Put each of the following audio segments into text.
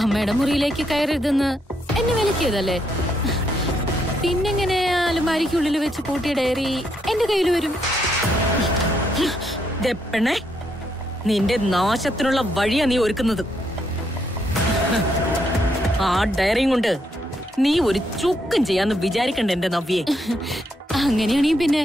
അമ്മയുടെ മുറിയിലേക്ക് കയറരുതെന്ന് എന്നെ വിലക്കിയതല്ലേ? പിന്നെങ്ങനെ അലമാരിക്കുള്ളിൽ വെച്ച് പൂട്ടിയ ഡയറി എന്റെ കയ്യിൽ വരും? നിന്റെ നാശത്തിനുള്ള വഴിയാ നീ ഒരുക്കുന്നത്. ആ ഡയറിയും കൊണ്ട് നീ ഒരു ചുക്കും ചെയ്യാന്ന് വിചാരിക്കണ്ട എന്റെ നവ്യെ. അങ്ങനെയാണീ പിന്നെ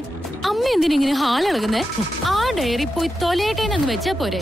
അമ്മ എന്തിനിങ്ങനെ ഹാളിളകുന്നേ? ആ ഡയറി പോയി തൊലയട്ടെ അങ്ങ് വെച്ചാ പോരെ?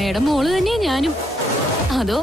അമ്മയുടെ മോൾ തന്നെയാ ഞാനും. അതോ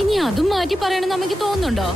ഇനി അതും മാറ്റി പറയണമെന്ന് അമ്മയ്ക്ക് തോന്നുന്നുണ്ടോ?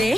ദേ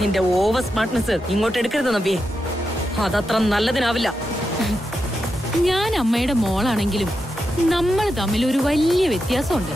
നിന്റെ ഓവർ സ്മാർട്ട്നെസ് ഇങ്ങോട്ട് എടുക്കരുത് നമ്പിയെ അതത്ര നല്ലതിനാവില്ല. ഞാൻ അമ്മയുടെ മോളാണെങ്കിലും നമ്മൾ തമ്മിൽ ഒരു വലിയ വ്യത്യാസമുണ്ട്.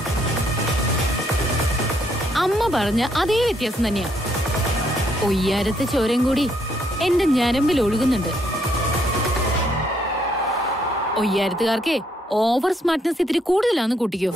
അമ്മ പറഞ്ഞ അതേ വ്യത്യാസം തന്നെയാ. ഒയ്യാരത്തെ ചോരം കൂടി എന്റെ ഞരമ്പിൽ ഒഴുകുന്നുണ്ട്. ഒയ്യാരത്തുകാർക്കേ ഓവർ സ്മാർട്ട്നെസ് ഇത്തിരി കൂടുതലാന്ന് കൂട്ടിക്കോ.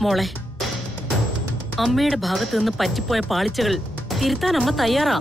മോളെ അമ്മയുടെ ഭാഗത്ത് നിന്ന് പറ്റിപ്പോയ പാളിച്ചകൾ തിരുത്താൻ അമ്മ തയ്യാറാ.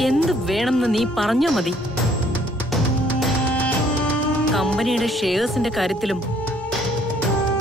എന്ത് വേണമെന്ന് നീ പറഞ്ഞാ മതി. കമ്പനിയുടെ ഷെയർസിന്റെ കാര്യത്തിലും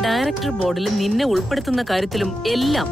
ഡയറക്ടർ ബോർഡിൽ നിന്നെ ഉൾപ്പെടുത്തുന്ന കാര്യത്തിലും എല്ലാം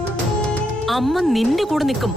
അമ്മ നിന്റെ കൂടെ നിൽക്കും.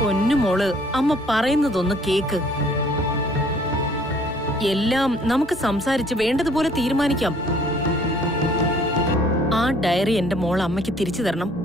പൊന്നു മോൾ അമ്മ പറയുന്നതൊന്ന് കേക്ക്. എല്ലാം നമുക്ക് സംസാരിച്ച് വേണ്ടതുപോലെ തീരുമാനിക്കാം. ആ ഡയറി എന്റെ മോൾ അമ്മയ്ക്ക് തിരിച്ചു തരണം.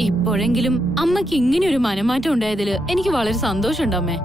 ഇപ്പോഴെങ്കിലും അമ്മയ്ക്ക് ഇങ്ങനെ ഒരു മനമാറ്റം ഉണ്ടായതിൽ എനിക്ക് വളരെ സന്തോഷമുണ്ട് അമ്മേ.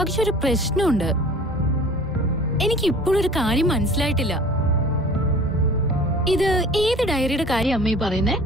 പക്ഷെ ഒരു പ്രശ്നമുണ്ട്. എനിക്ക് ഇപ്പോഴൊരു കാര്യം മനസ്സിലായിട്ടില്ല. ഇത് ഏത് ഡയറിയുടെ കാര്യം അമ്മ പറയുന്നേ?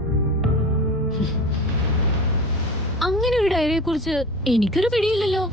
അങ്ങനെ ഒരു ഡയറിയെ കുറിച്ച് എനിക്കൊരു പിടിയില്ലല്ലോ.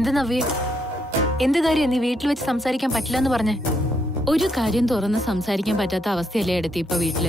എന്ത് നവ്യ? എന്ത് കാര്യം നീ വീട്ടിൽ വെച്ച് സംസാരിക്കാൻ പറ്റില്ല എന്ന് പറഞ്ഞേ? ഒരു കാര്യം തുറന്ന് സംസാരിക്കാൻ പറ്റാത്ത അവസ്ഥയല്ലേ എടത്തി ഇപ്പൊ വീട്ടിൽ.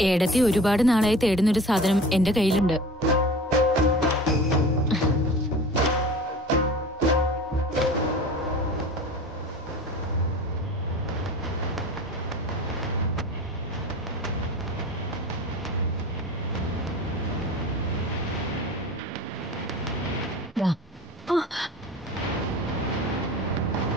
ഏടത്തി ഒരുപാട് നാളായി തേടുന്നൊരു സാധനം എന്റെ കയ്യിലുണ്ട്.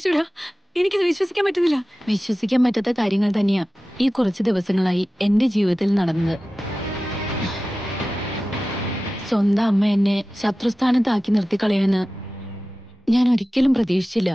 ഈശ്വരാ എനിക്കിത് വിശ്വസിക്കാൻ പറ്റുന്നില്ല. വിശ്വസിക്കാൻ പറ്റാത്ത കാര്യങ്ങൾ തന്നെയാ ഈ കുറച്ച് ദിവസങ്ങളായി എന്റെ ജീവിതത്തിൽ നടന്നത്. സ്വന്തം അമ്മ എന്നെ ശത്രുസ്ഥാനത്താക്കി നിർത്തിക്കളയുമെന്ന് ഞാൻ ഒരിക്കലും പ്രതീക്ഷിച്ചില്ല.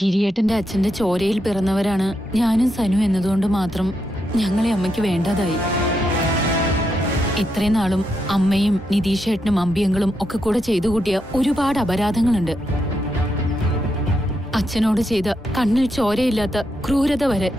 ഗിരിയേട്ടന്റെ അച്ഛന്റെ ചോരയിൽ പിറന്നവരാണ് ഞാനും സനു എന്നതുകൊണ്ട് മാത്രം ഞങ്ങളെ അമ്മയ്ക്ക് വേണ്ടതായി. ഇത്രയും നാളും അമ്മയും നിതീഷേട്ടനും അമ്പിയങ്ങളും ഒക്കെ കൂടെ ചെയ്തു കൂട്ടിയ ഒരുപാട് അപരാധങ്ങളുണ്ട്. അച്ഛനോട് ചെയ്ത കണ്ണിൽ ചോരയില്ലാത്ത ക്രൂരത വരെ.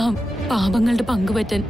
ആ പാപങ്ങളുടെ പങ്കുപറ്റൻ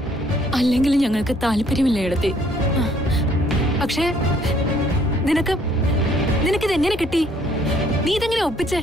അല്ലെങ്കിൽ ഞങ്ങൾക്ക് താല്പര്യമില്ല എടുത്തി. പക്ഷേ നിനക്ക് നിനക്കിത് എങ്ങനെ കിട്ടി? നീ ഇതെങ്ങനെ ഒപ്പിച്ചേ?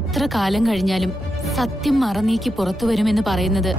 എത്ര കാലം കഴിഞ്ഞാലും സത്യം മറന്നീക്കി പുറത്തു വരുമെന്ന് പറയുന്നത്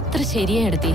എത്ര ശരിയാ ഇടത്തെ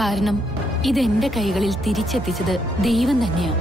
കാരണം ഇതെന്റെ കൈകളിൽ തിരിച്ചെത്തിച്ചത് ദൈവം തന്നെയാ.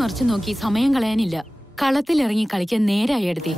മറിച്ചു നോക്കി സമയം കളയാനില്ല. കളത്തിലിറങ്ങി കളിക്കാൻ നേരായി എടുത്തി.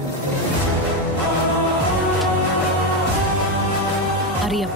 അറിയാം.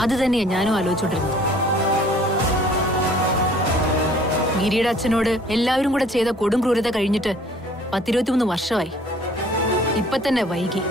അത് തന്നെയാ ഞാനും ആലോചിച്ചോണ്ടിരുന്നത്. ഗിരിയുടെ അച്ഛനോട് എല്ലാവരും കൂടെ ചെയ്ത കൊടും ക്രൂരത കഴിഞ്ഞിട്ട് പത്തിരുപത്തിമൂന്ന് വർഷമായി. ഇപ്പൊ തന്നെ വൈകി.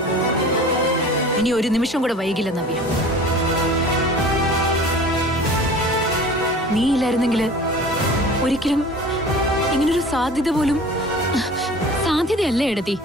ഇനി ഒരു നിമിഷം കൂടെ വൈകില്ല നവ്യ നീ ഇല്ലായിരുന്നെങ്കിൽ ഒരിക്കലും സാധ്യത പോലും സാധ്യതയല്ല എടുത്തി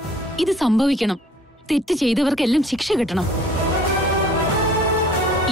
ഇത് സംഭവിക്കണം. തെറ്റ് ചെയ്തവർക്കെല്ലാം ശിക്ഷ കിട്ടണം.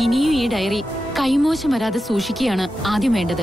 ഇനിയും ഈ ഡയറി കൈമോശം വരാതെ സൂക്ഷിക്കുകയാണ് ആദ്യം വേണ്ടത്.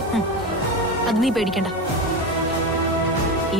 അത് നീ പേടിക്കണ്ട.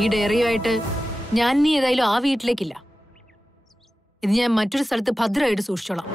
ഈ ഡയറിയുമായിട്ട് ഞാൻ നീ ഏതായാലും ആ വീട്ടിലേക്കില്ല. ഇത് ഞാൻ മറ്റൊരു സ്ഥലത്ത് ഭദ്രമായിട്ട് സൂക്ഷിച്ചോളാം.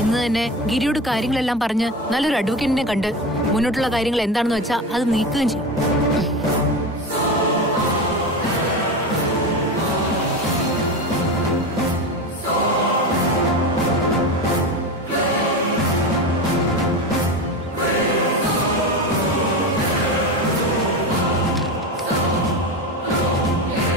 ഇന്ന് തന്നെ ഗിരിയോട് കാര്യങ്ങളെല്ലാം പറഞ്ഞ് നല്ലൊരു അഡ്വക്കേറ്റിനെ കണ്ട് മുന്നോട്ടുള്ള കാര്യങ്ങൾ എന്താണെന്ന് വെച്ചാൽ അത് നീക്കുകയും ചെയ്യും.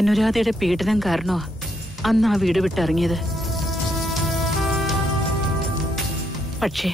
അനുരാധയുടെ പീഡനം കാരണോ അന്ന് ആ വീട് വിട്ടിറങ്ങിയത്? പക്ഷേ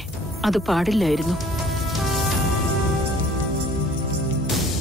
അത് പാടില്ലായിരുന്നു.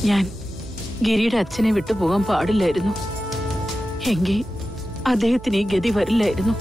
ഞാൻ ഗിരിയുടെ അച്ഛനെ വിട്ടുപോകാൻ പാടില്ലായിരുന്നു. എങ്കിൽ അദ്ദേഹത്തിന് ഈ ഗതി വരില്ലായിരുന്നു.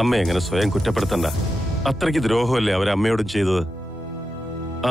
അമ്മ എങ്ങനെ സ്വയം കുറ്റപ്പെടുത്തണ്ട? അത്രയ്ക്ക് ദ്രോഹമല്ലേ അവരമ്മയോടും ചെയ്തത്?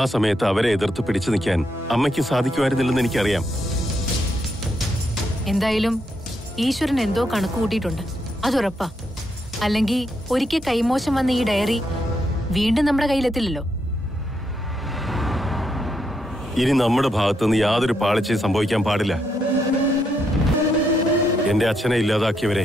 ആ സമയത്ത് അവരെ എതിർത്ത് പിടിച്ചു നിൽക്കാൻ അമ്മയ്ക്ക് സാധിക്കുമായിരുന്നില്ലെന്ന് എനിക്കറിയാം. എന്തായാലും ഈശ്വരൻ എന്തോ കണക്ക് കൂട്ടിയിട്ടുണ്ട്. അതുറപ്പാ. അല്ലെങ്കിൽ ഒരിക്കൽ കൈമോശം വന്ന ഈ ഡയറി വീണ്ടും നമ്മുടെ കയ്യിലെത്തില്ലല്ലോ. ഇനി നമ്മുടെ ഭാഗത്തുനിന്ന് യാതൊരു പാളിച്ചയും സംഭവിക്കാൻ പാടില്ല. എന്റെ അച്ഛനെ ഇല്ലാതാക്കിയവരെ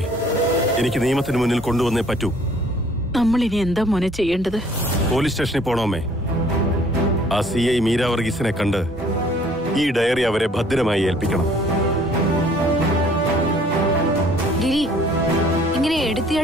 എനിക്ക് നിയമത്തിന് മുന്നിൽ കൊണ്ടുവന്നേ പറ്റൂ. നമ്മൾ ഇനി എന്താ മോനെ ചെയ്യേണ്ടത്? പോലീസ് സ്റ്റേഷനിൽ പോണോമേ ആ സി ഐ മീര വർഗീസിനെ കണ്ട് ഈ ഡയറി അവരെ ഭദ്രമായി ഏൽപ്പിക്കണം.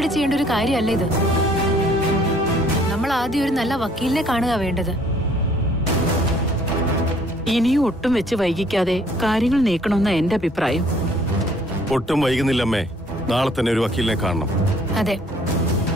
എടുത്തിയാടി ചെയ്യേണ്ട ഒരു കാര്യമല്ല ഇത്. നമ്മൾ ആദ്യം ഒരു നല്ല വക്കീലിനെ കാണുക വേണ്ടത്. ഇനിയും ഒട്ടും വെച്ച് വൈകിക്കാതെ കാര്യങ്ങൾ നീക്കണമെന്ന എന്റെ അഭിപ്രായം. ഒട്ടും വൈകുന്നില്ലമ്മേ. നാളെ തന്നെ ഒരു വക്കീലിനെ കാണണം. അതെ.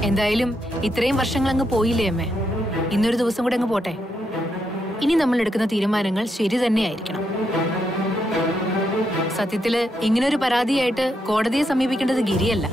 എന്തായാലും ഇത്രയും വർഷങ്ങൾ അങ്ങ് പോയില്ലേ അമ്മേ? ഇന്നൊരു ദിവസം കൂടെ അങ്ങ് പോട്ടെ. ഇനി നമ്മൾ എടുക്കുന്ന തീരുമാനങ്ങൾ ശരി തന്നെയായിരിക്കണം. സത്യത്തിൽ ഇങ്ങനൊരു പരാതിയായിട്ട് കോടതിയെ സമീപിക്കേണ്ടത് ഗിരിയല്ല.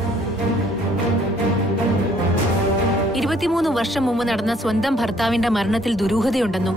ഇരുപത്തിമൂന്ന് വർഷം മുമ്പ് നടന്ന സ്വന്തം ഭർത്താവിന്റെ മരണത്തിൽ ദുരൂഹതയുണ്ടെന്നും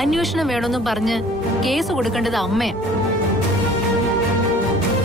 അന്വേഷണം വേണമെന്നും പറഞ്ഞ് കേസ് കൊടുക്കേണ്ടത് അമ്മയാ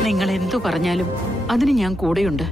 നിങ്ങൾ എന്തു പറഞ്ഞാലും അതിന് ഞാൻ കൂടെയുണ്ട്.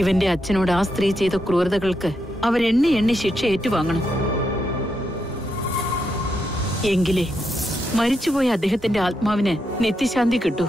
ഇവന്റെ അച്ഛനോട് ആ സ്ത്രീ ചെയ്ത ക്രൂരതകൾക്ക് അവരെണ്ണി എണ്ണി ശിക്ഷ ഏറ്റുവാങ്ങണം. എങ്കിലേ മരിച്ചുപോയ അദ്ദേഹത്തിന്റെ ആത്മാവിന് നിത്യശാന്തി കിട്ടൂ.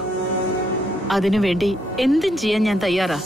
അതിനുവേണ്ടി എന്തും ചെയ്യാൻ ഞാൻ തയ്യാറാ.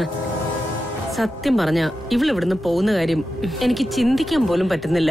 സത്യം പറഞ്ഞ ഇവളിവിടുന്ന് പോകുന്ന കാര്യം എനിക്ക് ചിന്തിക്കാൻ പോലും പറ്റുന്നില്ല.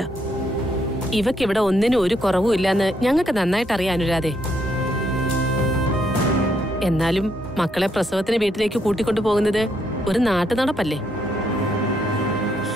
ഇവക്കിവിടെ ഒന്നിനും ഒരു കുറവും ഇല്ലാന്ന് ഞങ്ങൾക്ക് നന്നായിട്ട് അറിയാൻ അനുരാതെ എന്നാലും മക്കളെ പ്രസവത്തിന് വീട്ടിലേക്ക് കൂട്ടിക്കൊണ്ടു പോകുന്നത് ഒരു നാട്ടു നടപ്പല്ലേ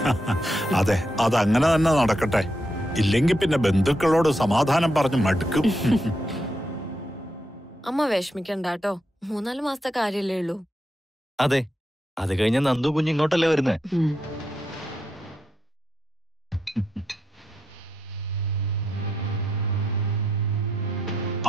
അതെ അതങ്ങനെ തന്നെ നടക്കട്ടെ. ഇല്ലെങ്കിൽ പിന്നെ ബന്ധുക്കളോട് സമാധാനം പറഞ്ഞു മടുക്കും. അമ്മ വിഷമിക്കണ്ട കേട്ടോ. മൂന്നാൽ മാസത്തെ കാര്യല്ലേ ഉള്ളൂ. അതെ അത് കഴിഞ്ഞ നന്ദു കുഞ്ഞ് ഇങ്ങോട്ടല്ലേ വരുന്നേ?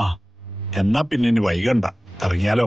ആ എന്നാ പിന്നെ ഇനി വൈകണ്ട. ഇറങ്ങിയാലോ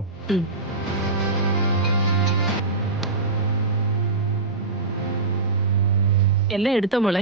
എല്ലാം എടുത്തോ മോളെ.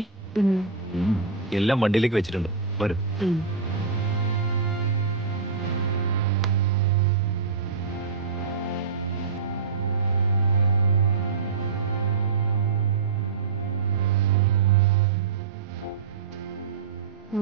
എല്ലാം വണ്ടിയിലേക്ക് വെച്ചിട്ടുണ്ട്. വരും.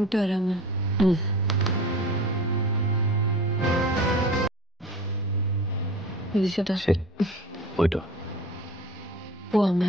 விட்டு வராங்க. ம். விசிட்டா சரி போயிட்டு வாங்க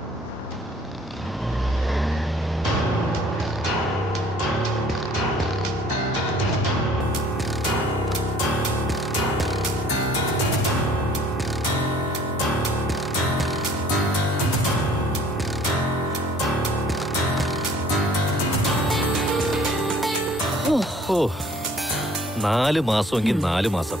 നാല് മാസമെങ്കിൽ നാല് മാസം.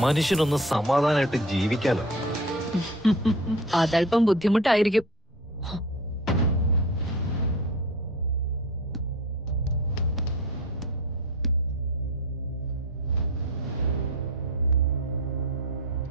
മനുഷ്യനൊന്ന് സമാധാനമായിട്ട് ജീവിക്കാലോ. അതല്പം ബുദ്ധിമുട്ടായിരിക്കും.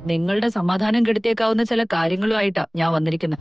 നിങ്ങളുടെ സമാധാനം കെടുത്തിയേക്കാവുന്ന ചില കാര്യങ്ങളുമായിട്ടാ ഞാൻ വന്നിരിക്കുന്നത്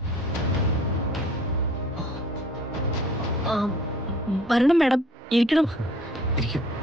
വരണം മാഡം. ഇരിക്കണം. ഇരിക്കും.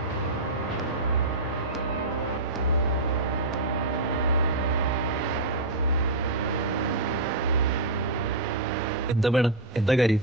എന്താ വേണം എന്താ കാര്യം?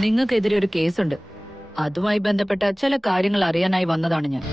നിങ്ങൾക്കെതിരെ ഒരു കേസുണ്ട്. അതുമായി ബന്ധപ്പെട്ട ചില കാര്യങ്ങൾ അറിയാനായി വന്നതാണ് ഞാൻ.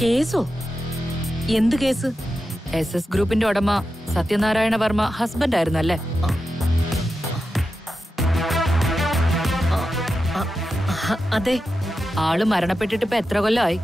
കേസോ? എന്ത് കേസ്? എസ് എസ് ഗ്രൂപ്പിന്റെ ഉടമ സത്യനാരായണ വർമ്മ ഹസ്ബൻഡ് ആയിരുന്നു അല്ലേ? അതെ ആൾ മരണപ്പെട്ടിട്ട് ഇപ്പൊ എത്ര കൊല്ലമായി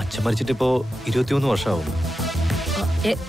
അച്ഛൻ മരിച്ചിട്ടിപ്പോ ഇരുപത്തിമൂന്ന് വർഷമാവും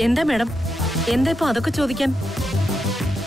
എന്താ മാഡം? എന്താ ഇപ്പൊ അതൊക്കെ ചോദിക്കാൻ?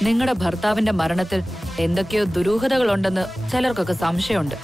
നിങ്ങളുടെ ഭർത്താവിന്റെ മരണത്തിൽ എന്തൊക്കെയോ ദുരൂഹതകളുണ്ടെന്ന് ചിലർക്കൊക്കെ സംശയമുണ്ട്.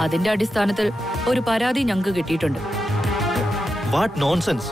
അതിന്റെ അടിസ്ഥാനത്തിൽ ഒരു പരാതി ഞങ്ങൾക്ക് കിട്ടിയിട്ടുണ്ട്. വാട്ട് നോൺസെൻസ്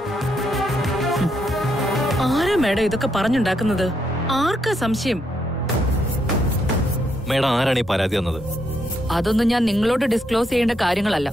ആരാ മേഡം ഇതൊക്കെ പറഞ്ഞുണ്ടാക്കുന്നത്? ആർക്കാ സംശയം? മേഡം ആരാണ് ഈ പരാതി തന്നത്? അതൊന്നും ഞാൻ നിങ്ങളോട് ഡിസ്ക്ലോസ് ചെയ്യേണ്ട കാര്യങ്ങളല്ല.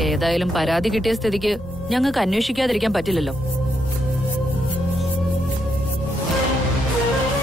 ഏതായാലും പരാതി കിട്ടിയ സ്ഥിതിക്ക് ഞങ്ങൾക്ക് അന്വേഷിക്കാതിരിക്കാൻ പറ്റില്ലല്ലോ.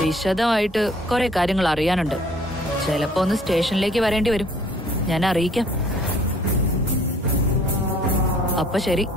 വിശദമായിട്ട് കുറെ കാര്യങ്ങൾ അറിയാനുണ്ട്. ചിലപ്പോ ഒന്ന് സ്റ്റേഷനിലേക്ക് വരേണ്ടി വരും. ഞാൻ അറിയിക്കാം. അപ്പൊ ശരി.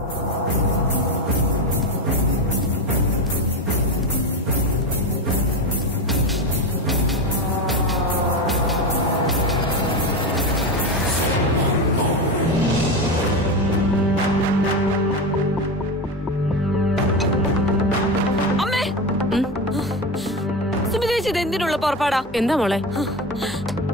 പുറപ്പാടാ എന്താ മോളെ?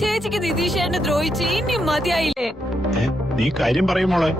ചേച്ചിക്ക് നിതീഷേനെ ദ്രോഹിച്ച് ഇനിയും മതിയായില്ലേ? നീ കാര്യം പറയും മോളെ.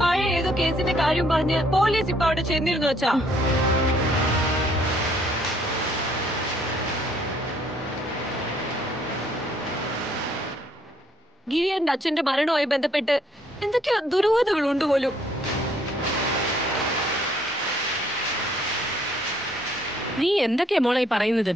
പഴയ ഏതോ കേസിന്റെ കാര്യം പറഞ്ഞ് പോലീസ് ഇപ്പൊ അവിടെ ചെന്നിരുന്നു വെച്ചാ. ഗിരിയന്റെ അച്ഛന്റെ മരണവുമായി ബന്ധപ്പെട്ട് എന്തൊക്കെയോ ദുരൂഹതകളുണ്ട് പോലും. നീ എന്തൊക്കെയാ മോളെ പറയുന്നത്?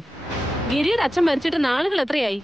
ഗിരിയുടെ അച്ഛൻ മരിച്ചിട്ട് നാളുകൾ എത്രയായി?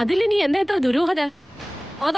അതിലിനി എന്താ ഇത്ര ദുരൂഹത?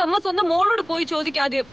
അമ്മ സ്വന്തം മോളോട് പോയി ചോദിക്കാദ്യം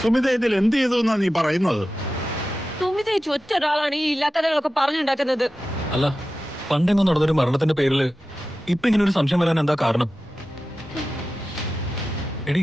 സുമിത ഇതിൽ എന്ത് ചെയ്തു എന്നാ നീ പറയുന്നത്? സുമിത ഒറ്റ ഒരാളാണ് ഈ ഇല്ലാത്തതൊക്കെ പറഞ്ഞുണ്ടാക്കുന്നത്. അല്ല പണ്ടെങ്ങും നടന്നൊരു മരണത്തിന്റെ പേരിൽ ഇപ്പൊ ഇങ്ങനെ ഒരു സംശയം വരാൻ എന്താ കാരണം? എടി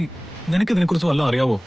നിനക്ക് ഇതിനെ കുറിച്ച് വല്ലതും അറിയാവോ?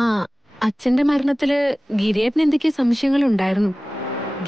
ആ അച്ഛന്റെ മരണത്തിൽ ഗിരിയേട്ടന് എന്തൊക്കെയോ സംശയങ്ങൾ ഉണ്ടായിരുന്നു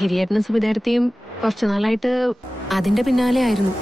ഗിരിയേട്ടനും സുബിതേടത്തെയും കുറച്ചു നാളായിട്ട് അതിന്റെ പിന്നാലെ ആയിരുന്നു.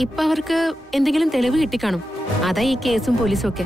ഇപ്പൊ അവർക്ക് എന്തെങ്കിലും തെളിവ് കിട്ടിക്കാണും. അതാ ഈ കേസും പോലീസും ഒക്കെ.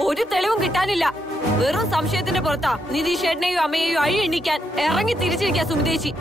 ഒരു തെളിവും കിട്ടാനില്ല. വെറും സംശയത്തിന്റെ പുറത്താ നിതീഷേട്ടനെയും അമ്മയെയും അഴി എണ്ണിക്കാൻ ഇറങ്ങി തിരിച്ചിരിക്കാ സുമിതേശി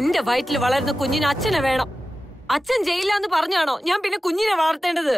എന്റെ വയറ്റിൽ വളരുന്ന കുഞ്ഞിന് അച്ഛനെ വേണം. അച്ഛൻ ജയിലാന്ന് പറഞ്ഞാണോ ഞാൻ പിന്നെ കുഞ്ഞിനെ വളർത്തേണ്ടത്?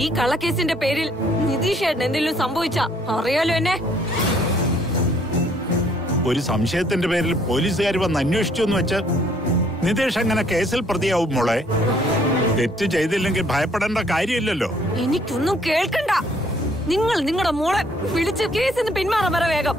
ഈ കള്ളക്കേസിന്റെ പേരിൽ നിതീഷ് ഏട്ടൻ എന്തെങ്കിലും സംഭവിച്ച അറിയാലോ എന്നെ. ഒരു സംശയത്തിന്റെ പേരിൽ പോലീസുകാർ വന്ന് അന്വേഷിച്ചു എന്ന് വെച്ച് നിതേഷ് അങ്ങനെ കേസിൽ പ്രതിയാവും മോളെ. തെറ്റ് ചെയ്തില്ലെങ്കിൽ ഭയപ്പെടേണ്ട കാര്യമില്ലല്ലോ. എനിക്കൊന്നും കേൾക്കണ്ട. നിങ്ങൾ നിങ്ങളുടെ മോളെ വിളിച്ച് കേസിന് പിന്മാറാൻ വരെ വേഗം.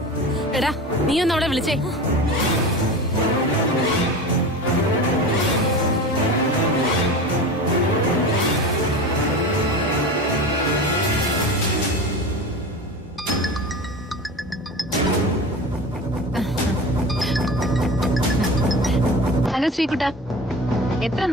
എടാ നീ ഒന്ന് അവളെ വിളിച്ചേ.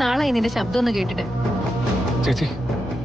നാളായി നിന്റെ ശബ്ദം ഒന്ന് കേട്ടിട്ട്. ചേച്ചി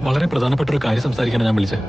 വളരെ പ്രധാനപ്പെട്ട ഒരു കാര്യം സംസാരിക്കാനാണ് ഞാൻ വിളിച്ചത്.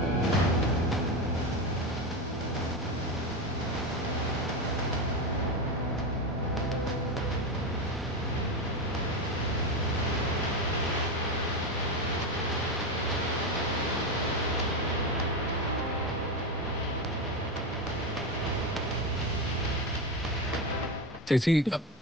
ചേച്ചി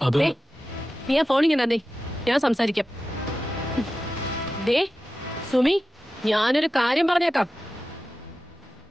അത് നീ ആ ഫോണിങ്ങനെ ഞാൻ സംസാരിക്കാം. ദേ സുമി ഞാനൊരു കാര്യം പറഞ്ഞേക്കാം.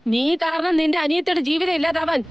നീ കാരണം നിന്റെ അനിയത്തിയുടെ ജീവിതം ഇല്ലാതാവാൻ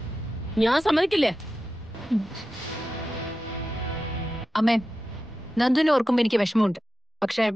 ഞാൻ സമ്മതിക്കില്ലേ? അമ്മേ നന്ദുവിനെ ഓർക്കുമ്പോ എനിക്ക് വിഷമമുണ്ട്. പക്ഷേ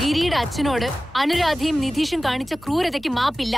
ഗിരിയുടെ അച്ഛനോട് അനുരാധയും നിധീഷും കാണിച്ച ക്രൂരതയ്ക്ക് മാപ്പില്ല.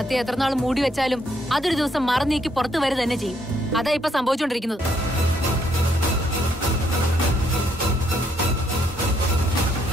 സത്യം എത്രനാൾ മൂടി വെച്ചാലും അതൊരു ദിവസം മറന്നീക്ക് പുറത്തു വരെ തന്നെ ചെയ്യും. അതാ ഇപ്പൊ സംഭവിച്ചുകൊണ്ടിരിക്കുന്നത്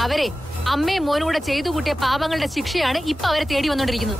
അവരെ അമ്മയും മോനും കൂടെ ചെയ്തു കൂട്ടിയ പാപങ്ങളുടെ ശിക്ഷയാണ് ഇപ്പൊ അവരെ തേടി വന്നോണ്ടിരിക്കുന്നത്.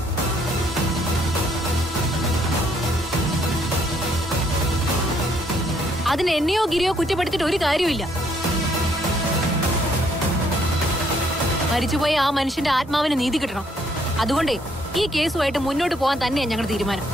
അതിന് എന്നെയോ ഗിരിയോ കുറ്റപ്പെടുത്തിയിട്ട് ഒരു കാര്യമില്ല മരിച്ചുപോയ ആ മനുഷ്യന്റെ ആത്മാവിന് നീതി കിട്ടണം. അതുകൊണ്ടേ ഈ കേസുമായിട്ട് മുന്നോട്ട് പോകാൻ തന്നെയാണ് ഞങ്ങളുടെ തീരുമാനം.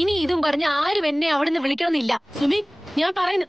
ഇനി ഇതും പറഞ്ഞ് ആരും എന്നെ അവിടെ നിന്ന് വിളിക്കണമെന്നില്ല. സുമി ഞാൻ പറയുന്നു.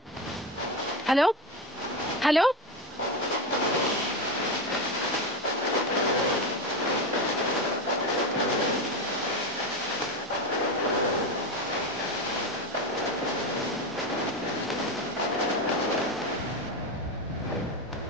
ഹലോ? ഹലോ?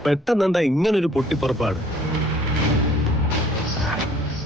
പെട്ടെന്ന് എന്താ ഇങ്ങനൊരു പൊട്ടിപ്പുറപ്പാട്?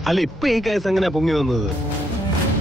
അല്ല ഇപ്പൊ ഈ കേസ് എങ്ങനെയാ പൊങ്ങി വന്നത്?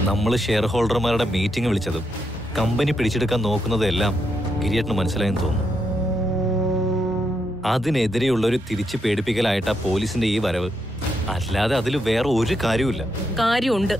നമ്മൾ ഷെയർ ഹോൾഡർമാരുടെ മീറ്റിംഗ് വിളിച്ചതും കമ്പനി പിടിച്ചെടുക്കാൻ നോക്കുന്നതെല്ലാം ഗിരിയേട്ടന് മനസ്സിലായെന്ന് തോന്നുന്നു. അതിനെതിരെയുള്ള ഒരു തിരിച്ചു പേടിപ്പിക്കലായിട്ടാ പോലീസിന്റെ ഈ വരവ്. അല്ലാതെ അതിൽ വേറെ ഒരു കാര്യമില്ല കാര്യമുണ്ട്.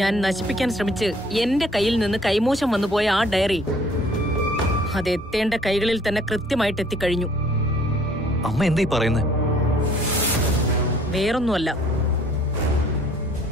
ഞാൻ നശിപ്പിക്കാൻ ശ്രമിച്ച് എന്റെ കയ്യിൽ നിന്ന് കൈമോശം വന്നുപോയ ആ ഡയറി അത് എത്തേണ്ട കൈകളിൽ തന്നെ കൃത്യമായിട്ട് എത്തിക്കഴിഞ്ഞു. അമ്മ എന്തായി പറയുന്നത് വേറൊന്നുമല്ല.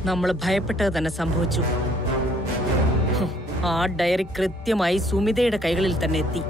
നമ്മൾ ഭയപ്പെട്ടത് തന്നെ സംഭവിച്ചു. ആ ഡയറി കൃത്യമായി സുമിതയുടെ കൈകളിൽ തന്നെ എത്തി.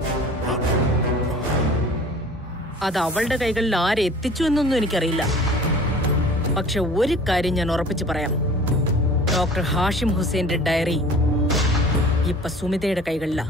അത് അവളുടെ കൈകളിൽ ആരെ എത്തിച്ചു എന്നൊന്നും എനിക്കറിയില്ല. പക്ഷെ ഒരു കാര്യം ഞാൻ ഉറപ്പിച്ചു പറയാം. ഡോക്ടർ ഹാഷിം ഹുസൈന്റെ ഡയറി ഇപ്പൊ സുമിതയുടെ കൈകളിലാ.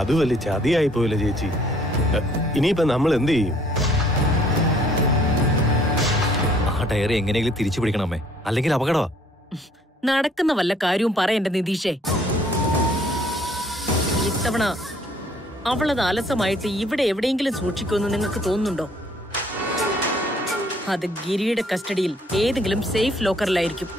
അത് വലിയ ചതിയായി പോയില്ല ചേച്ചി. ഇനിയിപ്പോ നമ്മൾ എന്ത് ചെയ്യും? ആ ടയർ എങ്ങനെയെങ്കിലും തിരിച്ചു പിടിക്കണം അമ്മേ. അല്ലെങ്കിൽ അപകടമാ. നടക്കുന്ന വല്ല കാര്യവും പറയണ്ട നിതീഷേ. ഇത്തവണ അവളത് അലസമായിട്ട് ഇവിടെ എവിടെയെങ്കിലും സൂക്ഷിക്കുമെന്ന് നിങ്ങൾക്ക് തോന്നുന്നുണ്ടോ? അത് ഗിരിയുടെ കസ്റ്റഡിയിൽ ഏതെങ്കിലും സേഫ് ലോക്കറിലായിരിക്കും.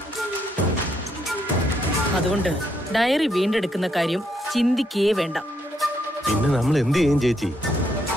അതുകൊണ്ട് ഡയറി വീണ്ടെടുക്കുന്ന കാര്യം ചിന്തിക്കേ വേണ്ട. പിന്നെ നമ്മൾ എന്ത് ചെയ്യും ചേച്ചി?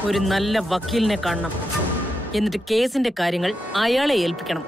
ഒരു നല്ല വക്കീലിനെ കാണണം. എന്നിട്ട് കേസിന്റെ കാര്യങ്ങൾ അയാളെ ഏൽപ്പിക്കണം.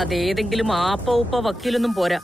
അതേതെങ്കിലും ആപ്പ ഉപ്പ വക്കീലൊന്നും പോരാ.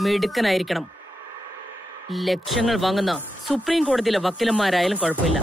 മിടുക്കനായിരിക്കണം. ലക്ഷങ്ങൾ വാങ്ങുന്ന സുപ്രീം കോടതിയിലെ വക്കീലന്മാരായാലും കുഴപ്പമില്ല.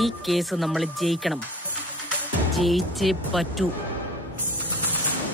ഈ കേസ് നമ്മൾ ജയിക്കണം. ജയിച്ചേ പറ്റൂ.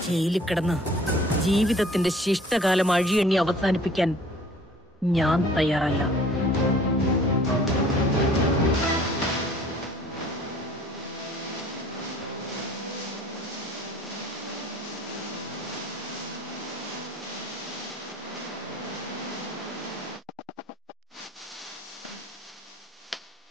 ജയിലിൽ കിടന്ന് ജീവിതത്തിന്റെ ശിഷ്ടകാലം അഴിയെണ്ണി അവസാനിപ്പിക്കാൻ ഞാൻ തയ്യാറല്ല.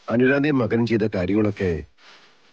അനുരാധയും മകനും ചെയ്ത കാര്യങ്ങളൊക്കെ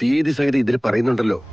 തീയതി സഹിതം ഇതിൽ പറയുന്നുണ്ടല്ലോ.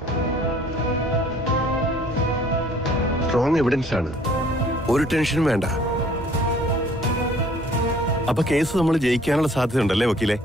സ്ട്രോങ് എവിഡൻസ് ആണ്. ഒരു ടെൻഷനും വേണ്ട. അപ്പൊ കേസ് നമ്മൾ ജയിക്കാനുള്ള സാധ്യത ഉണ്ടല്ലേ വക്കീലെ?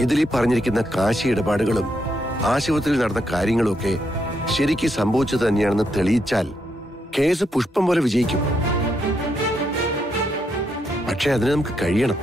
ഇതിൽ ഈ പറഞ്ഞിരിക്കുന്ന കാശി ഇടപാടുകളും ആശുപത്രിയിൽ നടന്ന കാര്യങ്ങളും ഒക്കെ ശരിക്ക് സംഭവിച്ചത് തന്നെയാണെന്ന് തെളിയിച്ചാൽ കേസ് പുഷ്പം പോലെ വിജയിക്കും. പക്ഷെ അതിന് നമുക്ക് കഴിയണം.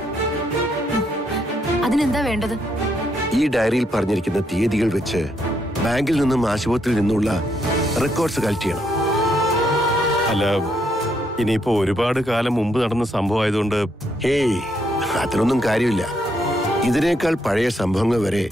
അതിനെന്താ വേണ്ടത്? ഈ ഡയറിയിൽ പറഞ്ഞിരിക്കുന്ന തീയതികൾ വെച്ച് ബാങ്കിൽ നിന്നും ആശുപത്രിയിൽ നിന്നുള്ള റെക്കോർഡ്സ് കളക്ട് ചെയ്യണം. അല്ല ഇനിയിപ്പോ ഒരുപാട് കാലം മുമ്പ് നടന്ന സംഭവമായതുകൊണ്ട് ഹേയ് അതിനൊന്നും കാര്യമില്ല. ഇതിനേക്കാൾ പഴയ സംഭവങ്ങൾ വരെ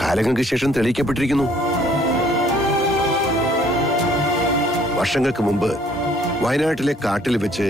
കാലങ്ങൾക്ക് ശേഷം തെളിയിക്കപ്പെട്ടിരിക്കുന്നു. വർഷങ്ങൾക്ക് മുമ്പ് വയനാട്ടിലെ കാട്ടിൽ വെച്ച്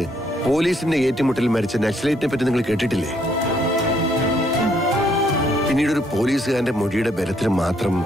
പോലീസിന്റെ ഏറ്റുമുട്ടൽ മരിച്ച നക്സലേറ്റിനെ പറ്റി നിങ്ങൾ കേട്ടിട്ടില്ലേ? പിന്നീട് ഒരു പോലീസുകാരന്റെ മൊഴിയുടെ ബലത്തിന് മാത്രം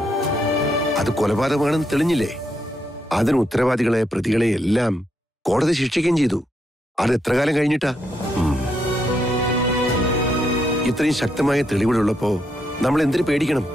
അത് കൊലപാതകമാണെന്ന് തെളിഞ്ഞില്ലേ? അതിന് ഉത്തരവാദികളായ പ്രതികളെ എല്ലാം കോടതി ശിക്ഷിക്കുകയും ചെയ്തു. അത് എത്ര കാലം കഴിഞ്ഞിട്ടാ. ഇത്രയും ശക്തമായ തെളിവുകളുള്ളപ്പോ നമ്മൾ എന്തിനു പേടിക്കണം?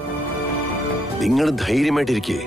നിങ്ങൾ ധൈര്യമായിട്ടിരിക്കെ.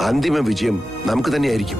അന്തിമ വിജയം നമുക്ക് തന്നെയായിരിക്കും.